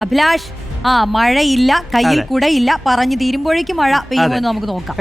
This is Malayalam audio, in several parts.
അഭിലാഷ് ആ മഴയില്ല കയ്യിൽ കൂടെ കുടയില്ല പറഞ്ഞു തീരുമ്പോഴേക്കും മഴ പെയ്യുമെന്ന് നമുക്ക് നോക്കാം.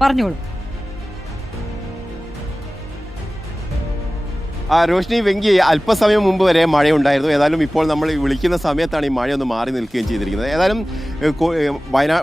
പറഞ്ഞോളൂ. റോഷ്നി വെങ്കി അല്പസമയം മുമ്പ് വരെ മഴയുണ്ടായിരുന്നു. ഏതായാലും ഇപ്പോൾ നമ്മൾ വിളിക്കുന്ന സമയത്താണ് ഈ മഴ ഒന്ന് മാറി നിൽക്കുകയും ചെയ്തിരിക്കുന്നത്. ഏതായാലും വയനാ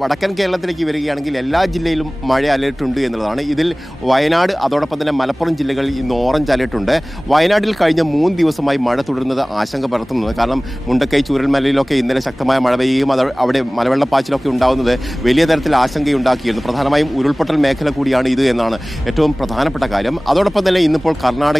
വടക്കൻ കേരളത്തിലേക്ക് വരികയാണെങ്കിൽ എല്ലാ ജില്ലയിലും മഴ അലേർട്ട് ഉണ്ട് എന്നുള്ളതാണ്. ഇതിൽ വയനാട് അതോടൊപ്പം തന്നെ മലപ്പുറം ജില്ലകളിൽ ഇന്ന് ഓറഞ്ച് അലേർട്ടുണ്ട് വയനാട്ടിൽ കഴിഞ്ഞ മൂന്ന് ദിവസമായി മഴ തുടരുന്നത് ആശങ്ക പടർത്തുന്നത് കാരണം മുണ്ടക്കൈ ചൂരൽമലയിലൊക്കെ ഇന്നലെ ശക്തമായ മഴ പെയ്യുകയും അത് അവിടെ മലവെള്ളപ്പാച്ചിലൊക്കെ ഉണ്ടാകുന്നത് വലിയ തരത്തിൽ ആശങ്കയുണ്ടാക്കിയിരുന്നു. പ്രധാനമായും ഉരുൾപൊട്ടൽ മേഖല കൂടിയാണ് ഇത് എന്നാണ് ഏറ്റവും പ്രധാനപ്പെട്ട കാര്യം. അതോടൊപ്പം തന്നെ ഇന്നിപ്പോൾ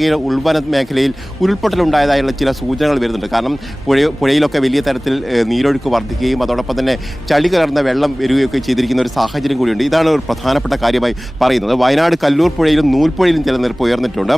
കർണാടകയിലെ ഉൾവന മേഖലയിൽ ഉരുൾപൊട്ടലുണ്ടായതായുള്ള ചില സൂചനകൾ വരുന്നുണ്ട്. കാരണം പുഴ പുഴയിലൊക്കെ വലിയ തരത്തിൽ നീരൊഴുക്ക് വർദ്ധിക്കുകയും അതോടൊപ്പം തന്നെ ചളി കലർന്ന വെള്ളം വരികയൊക്കെ ചെയ്തിരിക്കുന്ന ഒരു സാഹചര്യം കൂടിയുണ്ട്. ഇതാണ് ഒരു പ്രധാനപ്പെട്ട കാര്യമായി പറയുന്നത്. വയനാട് കല്ലൂർ പുഴയിലും നൂൽപ്പുഴയിലും ജലനിരപ്പ് ഉയർന്നിട്ടുണ്ട്.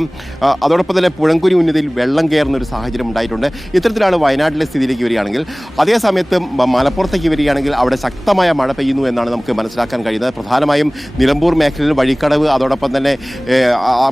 അതോടൊപ്പം തന്നെ പുഴങ്കുരി ഉന്നതിയിൽ വെള്ളം കയറുന്ന ഒരു സാഹചര്യം ഉണ്ടായിട്ടുണ്ട്. ഇത്തരത്തിലാണ് വയനാട്ടിലെ സ്ഥിതിയിലേക്ക് വരികയാണെങ്കിൽ അതേസമയത്ത് മലപ്പുറത്തേക്ക് വരികയാണെങ്കിൽ അവിടെ ശക്തമായ മഴ പെയ്യുന്നു എന്നാണ് നമുക്ക് മനസ്സിലാക്കാൻ കഴിയുന്നത്. പ്രധാനമായും നിലമ്പൂർ മേഖലയിൽ വഴിക്കടവ് അതോടൊപ്പം തന്നെ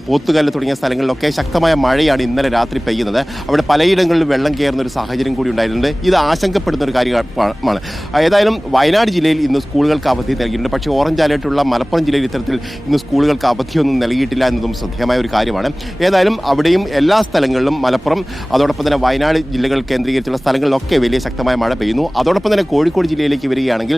പോത്തുകല്ല് തുടങ്ങിയ സ്ഥലങ്ങളിലൊക്കെ ശക്തമായ മഴയാണ് ഇന്നലെ രാത്രി പെയ്യുന്നത്. അവിടെ പലയിടങ്ങളിലും വെള്ളം കയറുന്ന ഒരു സാഹചര്യം കൂടി ഉണ്ടായിട്ടുണ്ട്. ഇത് ആശങ്കപ്പെടുന്ന ഒരു കാര്യമാണ് ഏതായാലും വയനാട് ജില്ലയിൽ ഇന്ന് സ്കൂളുകൾക്ക് അവധി നൽകിയിട്ടുണ്ട്. പക്ഷേ ഓറഞ്ച് അലേർട്ടുള്ള മലപ്പുറം ജില്ലയിൽ ഇത്തരത്തിൽ ഇന്ന് സ്കൂളുകൾക്ക് അവധിയൊന്നും നൽകിയിട്ടില്ല എന്നതും ശ്രദ്ധേയമായ ഒരു കാര്യമാണ്. ഏതായാലും അവിടെയും എല്ലാ സ്ഥലങ്ങളിലും മലപ്പുറം അതോടൊപ്പം തന്നെ വയനാട് ജില്ലകൾ കേന്ദ്രീകരിച്ചുള്ള സ്ഥലങ്ങളിലൊക്കെ വലിയ ശക്തമായ മഴ പെയ്യുന്നു. അതോടൊപ്പം തന്നെ കോഴിക്കോട് ജില്ലയിലേക്ക് വരികയാണെങ്കിൽ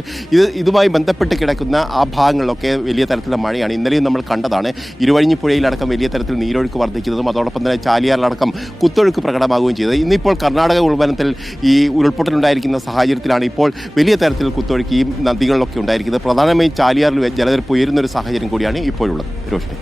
ഇത് ഇതുമായി ബന്ധപ്പെട്ട് കിടക്കുന്ന ആ ഭാഗങ്ങളിലൊക്കെ വലിയ തരത്തിലുള്ള മഴയാണ്. ഇന്നലെയും നമ്മൾ കണ്ടതാണ്. ഇരുവഴിഞ്ഞിപ്പുഴയിലടക്കം വലിയ തരത്തിൽ നീരൊഴുക്ക് വർദ്ധിക്കുന്നതും അതോടൊപ്പം തന്നെ ചാലിയാറിലടക്കം കുത്തൊഴുക്ക് പ്രകടമാകുകയും ചെയ്തത് ഇന്നിപ്പോൾ കർണാടക ഉൾവനത്തിൽ ഈ ഉരുൾപൊട്ടലുണ്ടായിരിക്കുന്ന സാഹചര്യത്തിലാണ് ഇപ്പോൾ വലിയ തരത്തിൽ കുത്തൊഴുക്ക് ഈ നദികളിലൊക്കെ ഉണ്ടായിരിക്കുന്നത്. പ്രധാനമായും ചാലിയാറിൽ ജലനിരപ്പ് ഉയരുന്ന ഒരു സാഹചര്യം കൂടിയാണ് ഇപ്പോഴുള്ളത്. രോഷിനി.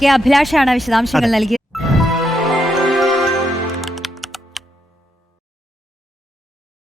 കെ അഭിലാഷാണ് വിശദാംശങ്ങൾ നൽകിയത്.